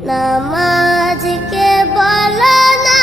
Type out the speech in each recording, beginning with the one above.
নামাজকে বলো না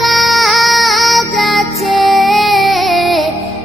কাজ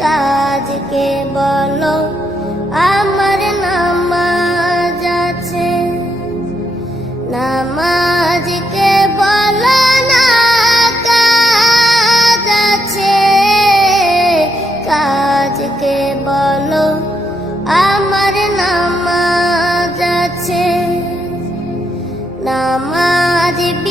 কাজকে বলো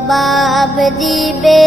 জবাব দিবে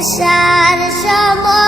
নেশার সময়